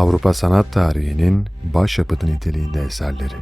Avrupa sanat tarihinin başyapıtı niteliğinde eserleri.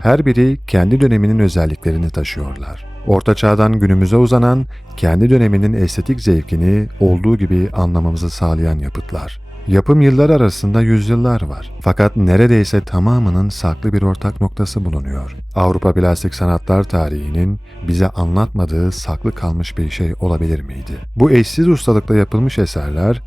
Her biri kendi döneminin özelliklerini taşıyorlar. Orta Çağ'dan günümüze uzanan, kendi döneminin estetik zevkini olduğu gibi anlamamızı sağlayan yapıtlar. Yapım yılları arasında yüzyıllar var. Fakat neredeyse tamamının saklı bir ortak noktası bulunuyor. Avrupa plastik sanatlar tarihinin bize anlatmadığı saklı kalmış bir şey olabilir miydi? Bu eşsiz ustalıkla yapılmış eserler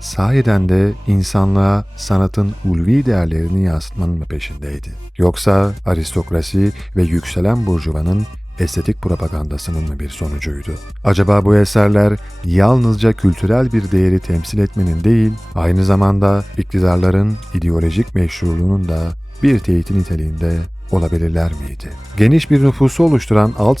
sahiden de insanlığa sanatın ulvi değerlerini yansıtmanın mı peşindeydi? Yoksa aristokrasi ve yükselen burjuvanın estetik propagandasının mı bir sonucuydu? Acaba bu eserler yalnızca kültürel bir değeri temsil etmenin değil, aynı zamanda iktidarların ideolojik meşruluğunun da bir teyiti niteliğinde olabilirler miydi? Geniş bir nüfusu oluşturan alt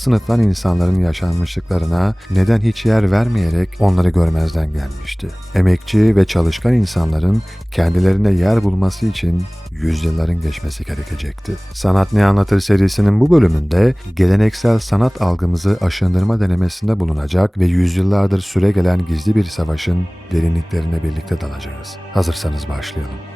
sınıftan insanların yaşanmışlıklarına neden hiç yer vermeyerek onları görmezden gelmişti? Emekçi ve çalışkan insanların kendilerine yer bulması için yüzyılların geçmesi gerekecekti. Sanat Ne Anlatır serisinin bu bölümünde geleneksel sanat algımızı aşındırma denemesinde bulunacak ve yüzyıllardır süre gelen gizli bir savaşın derinliklerine birlikte dalacağız. Hazırsanız başlayalım.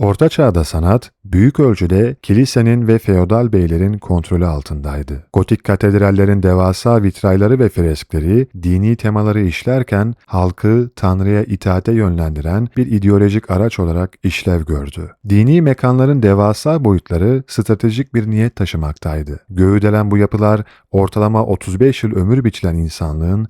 Orta Çağ'da sanat, büyük ölçüde kilisenin ve feodal beylerin kontrolü altındaydı. Gotik katedrallerin devasa vitrayları ve freskleri dini temaları işlerken halkı Tanrı'ya itaate yönlendiren bir ideolojik araç olarak işlev gördü. Dini mekanların devasa boyutları stratejik bir niyet taşımaktaydı. Göğü delen bu yapılar ortalama 35 yıl ömür biçilen insanlığın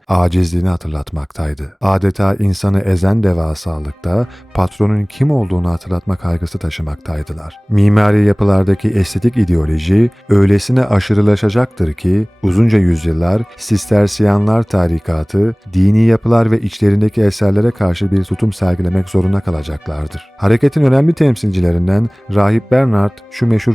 acizliğini hatırlatmaktaydı. Adeta insanı ezen devasalıkta patronun kim olduğunu hatırlatmak kaygısı taşımaktaydılar. Mimari yapılardaki estetik ideoloji öylesine aşırılaşacaktır ki uzunca yüzyıllar Sistersiyanlar tarikatı dini yapılar ve içlerindeki eserlere karşı bir tutum sergilemek zorunda kalacaklardır. Hareketin önemli temsilcilerinden Rahip Bernard şu meşhur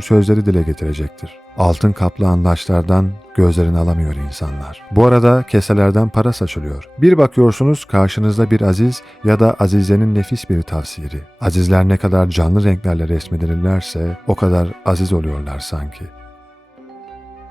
sözleri dile getirecektir. Altın kaplı andaçlardan gözlerini alamıyor insanlar. Bu arada keselerden para saçılıyor. Bir bakıyorsunuz karşınızda bir aziz ya da azizenin nefis bir tavsiyeri. Azizler ne kadar canlı renklerle resmedilirlerse o kadar aziz oluyorlar sanki.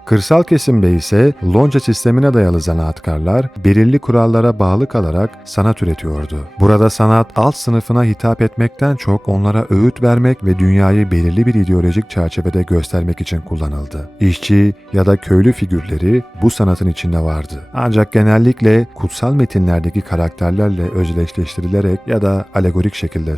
Kırsal kesimde ise lonca sistemine dayalı zanaatkarlar belirli kurallara bağlı kalarak sanat üretiyordu. Burada sanat alt sınıfına hitap etmekten çok onlara öğüt vermek ve dünyayı belirli bir ideolojik çerçevede göstermek için kullanıldı. İşçi ya da köylü figürleri bu sanatın içinde vardı. Ancak genellikle kutsal metinlerdeki karakterlerle özdeşleştirilerek ya da alegorik şekilde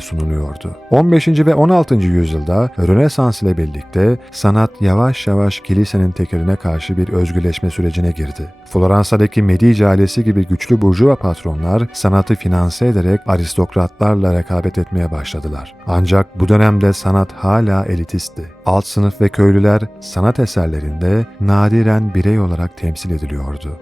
sunuluyordu. 15. ve 16. yüzyılda Rönesans ile birlikte sanat yavaş yavaş kilisenin tekerine karşı bir özgürleşme sürecine girdi. Floransa'daki Medici ailesi gibi güçlü burjuva patronlar sanatı finanse ederek aristokratlarla rekabet etmeye başladılar. Ancak bu dönemde sanat hala elitistti. Alt sınıf ve köylüler sanat eserlerinde nadiren birey olarak temsil ediliyordu.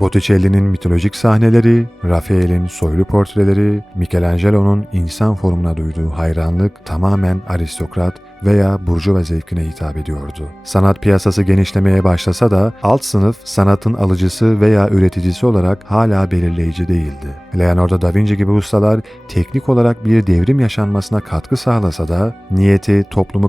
Botticelli'nin mitolojik sahneleri, Rafael'in soylu portreleri, Michelangelo'nun insan formuna duyduğu hayranlık tamamen aristokrat veya burjuva zevkine hitap ediyordu. Sanat piyasası genişlemeye başlasa da alt sınıf sanatın alıcısı veya üreticisi olarak hala belirleyici değildi. Leonardo da Vinci gibi ustalar teknik olarak bir devrim yaşanmasına katkı sağlasa da niyeti toplumu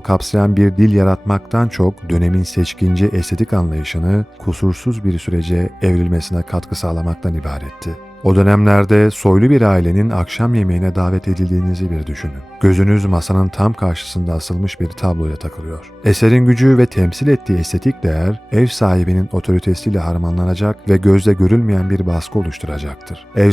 kapsayan bir dil yaratmaktan çok dönemin seçkinci estetik anlayışını kusursuz bir sürece evrilmesine katkı sağlamaktan ibaretti. O dönemlerde soylu bir ailenin akşam yemeğine davet edildiğinizi bir düşünün. Gözünüz masanın tam karşısında asılmış bir tabloya takılıyor. Eserin gücü ve temsil ettiği estetik değer ev sahibinin otoritesiyle harmanlanacak ve gözle görülmeyen bir baskı oluşturacaktır. Ev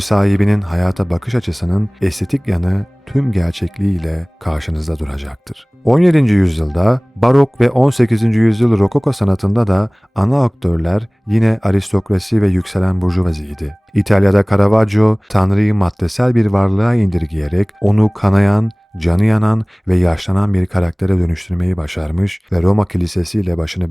sahibinin hayata bakış açısının estetik yanı tüm gerçekliğiyle karşınızda duracaktır. 17. yüzyılda barok ve 18. yüzyıl rokoko sanatında da ana aktörler yine aristokrasi ve yükselen burjuvaziydi. İtalya'da Caravaggio, Tanrı'yı maddesel bir varlığa indirgeyerek onu kanayan canı yanan ve yaşlanan bir karaktere dönüştürmeyi başarmış ve Roma Kilisesi ile başını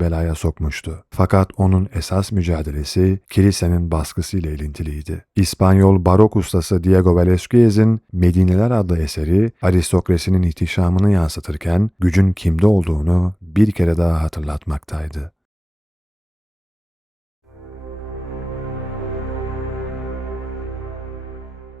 belaya sokmuştu. Fakat onun esas mücadelesi kilisenin baskısıyla ilintiliydi. İspanyol barok ustası Diego Velázquez'in Medineler adlı eseri aristokrasinin ihtişamını yansıtırken gücün kimde olduğunu bir kere daha hatırlatmaktaydı.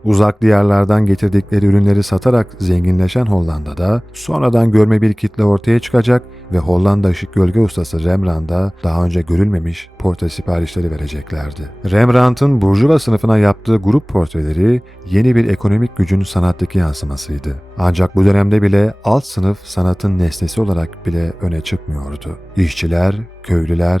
Uzak diyarlardan getirdikleri ürünleri satarak zenginleşen Hollanda'da sonradan görme bir kitle ortaya çıkacak ve Hollanda ışık gölge ustası Rembrandt'a daha önce görülmemiş portre siparişleri vereceklerdi. Rembrandt'ın Burjuva sınıfına yaptığı grup portreleri yeni bir ekonomik gücün sanattaki yansımasıydı. Ancak bu dönemde bile alt sınıf sanatın nesnesi olarak bile öne çıkmıyordu. İşçiler, köylüler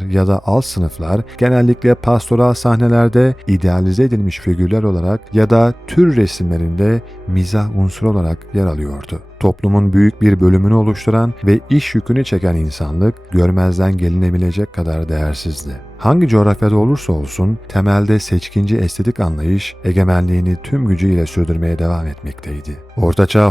ya da alt sınıflar genellikle pastoral sahnelerde idealize edilmiş figürler olarak ya da tür resimlerinde mizah unsuru olarak yer alıyordu. Toplumun büyük bir bölümünü oluşturan ve iş yükünü çeken insanlık görmezden gelinebilecek kadar değersizdi. Hangi coğrafyada olursa olsun temelde seçkinci estetik anlayış egemenliğini tüm gücüyle sürdürmeye devam etmekteydi. Ortaçağ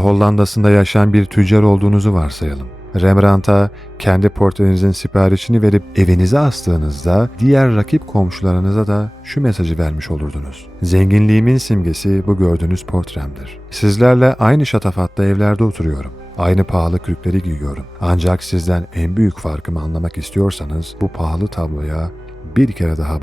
Hollanda'sında yaşayan bir tüccar olduğunuzu varsayalım. Rembrandt'a kendi portrenizin siparişini verip evinize astığınızda diğer rakip komşularınıza da şu mesajı vermiş olurdunuz. Zenginliğimin simgesi bu gördüğünüz portremdir. Sizlerle aynı şatafatta evlerde oturuyorum. Aynı pahalı kürkleri giyiyorum. Ancak sizden en büyük farkımı anlamak istiyorsanız bu pahalı tabloya bir kere daha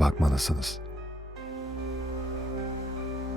bakmalısınız.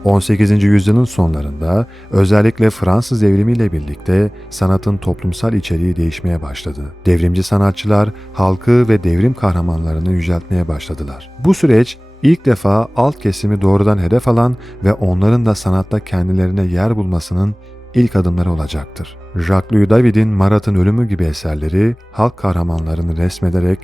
18. yüzyılın sonlarında özellikle Fransız devrimiyle birlikte sanatın toplumsal içeriği değişmeye başladı. Devrimci sanatçılar halkı ve devrim kahramanlarını yüceltmeye başladılar. Bu süreç ilk defa alt kesimi doğrudan hedef alan ve onların da sanatta kendilerine yer bulmasının ilk adımları olacaktır. Jacques-Louis David'in Marat'ın Ölümü gibi eserleri halk kahramanlarını resmederek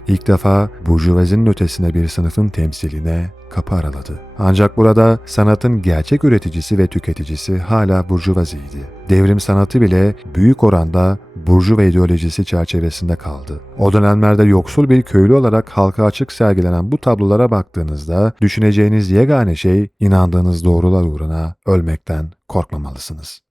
ilk defa burjuvazinin ötesine bir sınıfın temsiline kapı araladı. Ancak burada sanatın gerçek üreticisi ve tüketicisi hala burjuvaziydi. Devrim sanatı bile büyük oranda burjuva ideolojisi çerçevesinde kaldı. O dönemlerde yoksul bir köylü olarak halka açık sergilenen bu tablolara baktığınızda düşüneceğiniz yegane şey inandığınız doğrular uğruna ölmekten korkmamalısınız.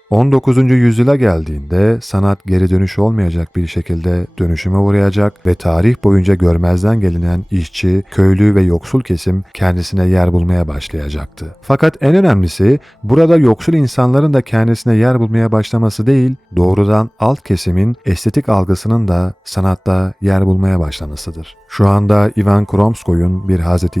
19. yüzyıla geldiğinde sanat geri dönüş olmayacak bir şekilde dönüşüme uğrayacak ve tarih boyunca görmezden gelinen işçi, köylü ve yoksul kesim kendisine yer bulmaya başlayacaktı. Fakat en önemlisi burada yoksul insanların da kendisine yer bulmaya başlaması değil, doğrudan alt kesimin estetik algısının da sanatta yer bulmaya başlamasıdır. Şu anda Ivan Kromskoy'un bir Hazreti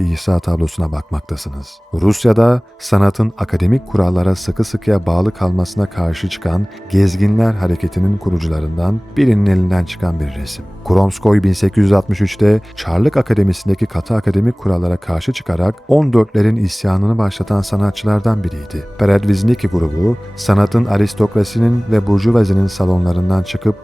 İsa tablosuna bakmaktasınız. Rusya'da sanatın akademik kurallara sıkı sıkıya bağlı kalmasına karşı çıkan Gezginler Hareketi'nin kurucularından birinin elinden çıkan bir resim. Kromskoy 1863'te Çarlık Akademisi'ndeki katı akademik kurallara karşı çıkarak 14'lerin isyanını başlatan sanatçılardan biriydi. Peredvizniki grubu sanatın aristokrasinin ve burjuvazinin salonlarından çıkıp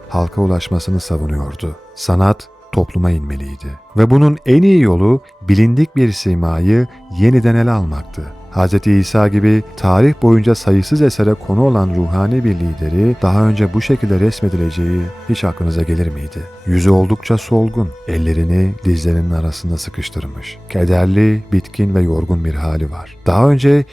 halka ulaşmasını savunuyordu. Sanat topluma inmeliydi. Ve bunun en iyi yolu bilindik bir simayı yeniden ele almaktı. Hz. İsa gibi tarih boyunca sayısız esere konu olan ruhani bir lideri daha önce bu şekilde resmedileceği hiç aklınıza gelir miydi? Yüzü oldukça solgun, ellerini dizlerinin arasında sıkıştırmış. Kederli, bitkin ve yorgun bir hali var. Daha önce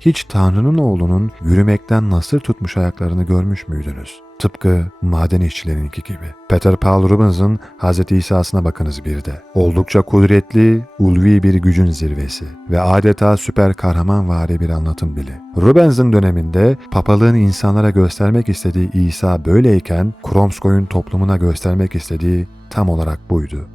hiç Tanrı'nın oğlunun yürümekten nasır tutmuş ayaklarını görmüş müydünüz? Tıpkı maden işçilerinki gibi. Peter Paul Rubens'ın Hz. İsa'sına bakınız bir de. Oldukça kudretli, ulvi bir gücün zirvesi ve adeta süper kahraman vari bir anlatım bile. Rubens'ın döneminde papalığın insanlara göstermek istediği İsa böyleyken Kromskoy'un toplumuna göstermek istediği tam olarak buydu.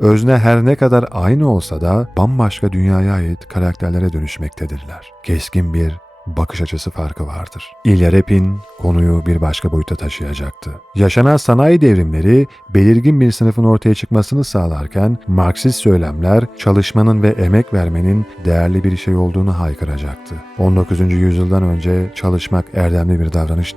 Özne her ne kadar aynı olsa da bambaşka dünyaya ait karakterlere dönüşmektedirler. Keskin bir bakış açısı farkı vardır. İlya Repin konuyu bir başka boyuta taşıyacaktı. Yaşanan sanayi devrimleri belirgin bir sınıfın ortaya çıkmasını sağlarken Marksist söylemler çalışmanın ve emek vermenin değerli bir şey olduğunu haykıracaktı. 19. yüzyıldan önce çalışmak erdemli bir davranış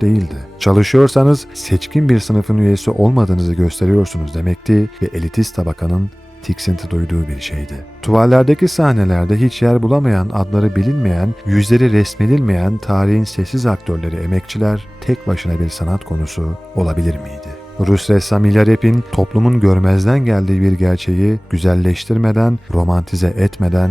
değildi. Çalışıyorsanız seçkin bir sınıfın üyesi olmadığınızı gösteriyorsunuz demekti ve elitist tabakanın tiksinti duyduğu bir şeydi. Tuvallerdeki sahnelerde hiç yer bulamayan, adları bilinmeyen, yüzleri resmedilmeyen tarihin sessiz aktörleri emekçiler tek başına bir sanat konusu olabilir miydi? Rus ressam İlya Repin toplumun görmezden geldiği bir gerçeği güzelleştirmeden, romantize etmeden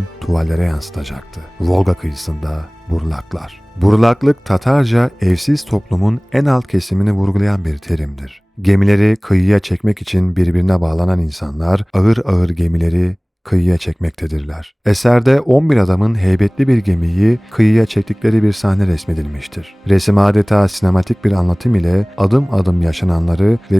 tuvallere yansıtacaktı. Volga kıyısında burlaklar. Burlaklık Tatarca evsiz toplumun en alt kesimini vurgulayan bir terimdir. Gemileri kıyıya çekmek için birbirine bağlanan insanlar ağır ağır gemileri kıyıya çekmektedirler. Eserde 11 adamın heybetli bir gemiyi kıyıya çektikleri bir sahne resmedilmiştir. Resim adeta sinematik bir anlatım ile adım adım yaşananları ve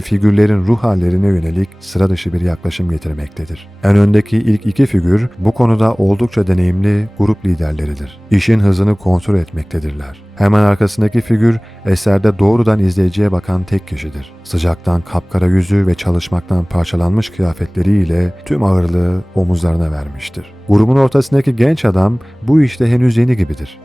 figürlerin ruh hallerine yönelik sıra dışı bir yaklaşım getirmektedir. En öndeki ilk iki figür bu konuda oldukça deneyimli grup liderleridir. İşin hızını kontrol etmektedirler. Hemen arkasındaki figür eserde doğrudan izleyiciye bakan tek kişidir. Sıcaktan kapkara yüzü ve çalışmaktan parçalanmış kıyafetleriyle tüm ağırlığı omuzlarına vermiştir. Grubun ortasındaki genç adam bu işte henüz yeni gibidir.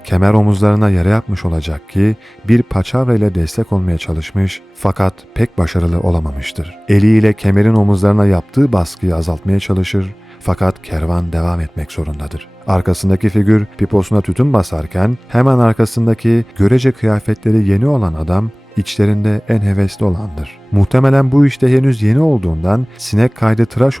Kemer omuzlarına yara yapmış olacak ki bir paçavra ile destek olmaya çalışmış fakat pek başarılı olamamıştır. Eliyle kemerin omuzlarına yaptığı baskıyı azaltmaya çalışır fakat kervan devam etmek zorundadır. Arkasındaki figür piposuna tütün basarken hemen arkasındaki görece kıyafetleri yeni olan adam içlerinde en hevesli olandır. Muhtemelen bu işte henüz yeni olduğundan sinek kaydı tıraş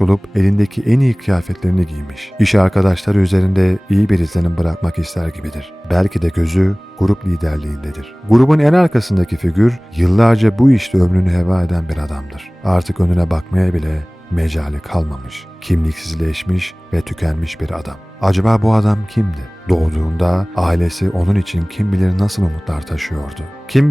olup elindeki en iyi kıyafetlerini giymiş. İş arkadaşları üzerinde iyi bir izlenim bırakmak ister gibidir. Belki de gözü grup liderliğindedir. Grubun en arkasındaki figür yıllarca bu işte ömrünü heba eden bir adamdır. Artık önüne bakmaya bile mecali kalmamış, kimliksizleşmiş ve tükenmiş bir adam. Acaba bu adam kimdi? Doğduğunda ailesi onun için kim bilir nasıl umutlar taşıyordu. Kim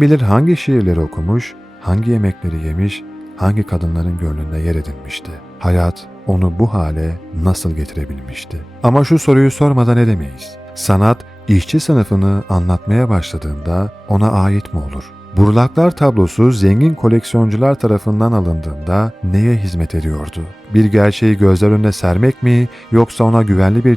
bilir hangi şiirleri okumuş, hangi yemekleri yemiş, hangi kadınların gönlünde yer edinmişti. Hayat onu bu hale nasıl getirebilmişti? Ama şu soruyu sormadan edemeyiz. Sanat işçi sınıfını anlatmaya başladığında ona ait mi olur? Burlaklar tablosu zengin koleksiyoncular tarafından alındığında neye hizmet ediyordu? Bir gerçeği gözler önüne sermek mi yoksa ona güvenli bir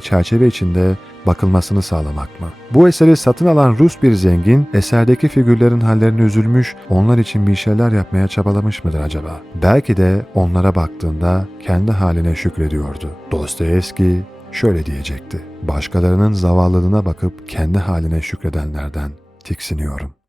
çerçeve içinde bakılmasını sağlamak mı? Bu eseri satın alan Rus bir zengin eserdeki figürlerin hallerine üzülmüş, onlar için bir şeyler yapmaya çabalamış mıdır acaba? Belki de onlara baktığında kendi haline şükrediyordu. Dostoyevski şöyle diyecekti. Başkalarının zavallılığına bakıp kendi haline şükredenlerden tiksiniyorum.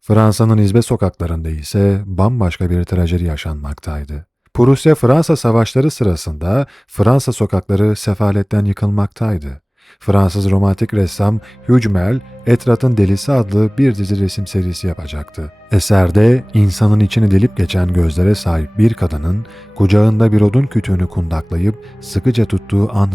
Fransa'nın izbe sokaklarında ise bambaşka bir trajedi yaşanmaktaydı. Prusya-Fransa savaşları sırasında Fransa sokakları sefaletten yıkılmaktaydı. Fransız romantik ressam Hugh Etrat'ın Delisi adlı bir dizi resim serisi yapacaktı. Eserde insanın içini delip geçen gözlere sahip bir kadının kucağında bir odun kütüğünü kundaklayıp sıkıca tuttuğu an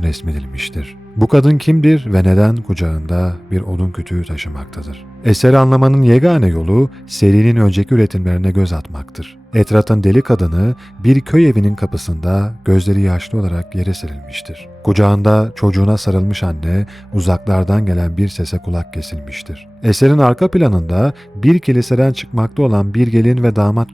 resmedilmiştir. Bu kadın kimdir ve neden kucağında bir odun kütüğü taşımaktadır? Eseri anlamanın yegane yolu serinin önceki üretimlerine göz atmaktır. Etrat'ın deli kadını bir köy evinin kapısında gözleri yaşlı olarak yere serilmiştir. Kucağında çocuğuna sarılmış anne uzaklardan gelen bir sese kulak kesilmiştir. Eserin arka planında bir kiliseden çıkmakta olan bir gelin ve damat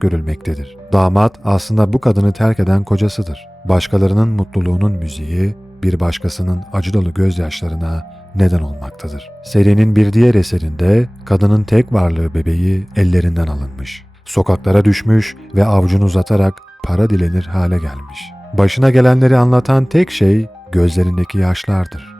görülmektedir. Damat aslında bu kadını terk eden kocasıdır. Başkalarının mutluluğunun müziği bir başkasının acı dolu gözyaşlarına neden olmaktadır. Serinin bir diğer eserinde kadının tek varlığı bebeği ellerinden alınmış. Sokaklara düşmüş ve avucunu uzatarak para dilenir hale gelmiş. Başına gelenleri anlatan tek şey gözlerindeki yaşlardır.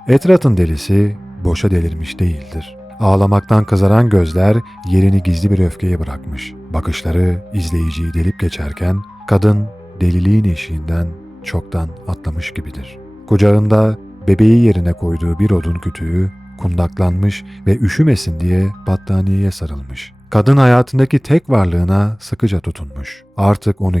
Etrat'ın delisi boşa delirmiş değildir. Ağlamaktan kızaran gözler yerini gizli bir öfkeye bırakmış. Bakışları izleyiciyi delip geçerken kadın deliliğin eşiğinden çoktan atlamış gibidir. Kucağında bebeği yerine koyduğu bir odun kütüğü kundaklanmış ve üşümesin diye battaniyeye sarılmış. Kadın hayatındaki tek varlığına sıkıca tutunmuş. Artık onu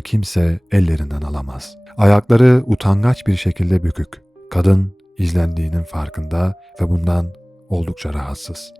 kimse ellerinden alamaz. Ayakları utangaç bir şekilde bükük. Kadın izlendiğinin farkında ve bundan oldukça rahatsız.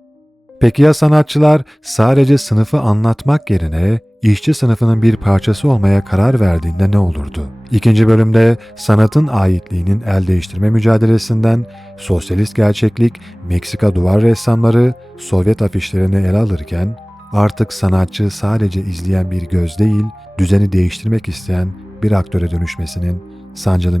Peki ya sanatçılar sadece sınıfı anlatmak yerine işçi sınıfının bir parçası olmaya karar verdiğinde ne olurdu? İkinci bölümde sanatın aitliğinin el değiştirme mücadelesinden sosyalist gerçeklik, Meksika duvar ressamları, Sovyet afişlerini ele alırken artık sanatçı sadece izleyen bir göz değil, düzeni değiştirmek isteyen bir aktöre dönüşmesinin sancılı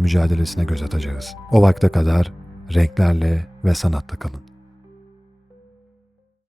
mücadelesine göz atacağız. O vakte kadar renklerle ve sanatla kalın.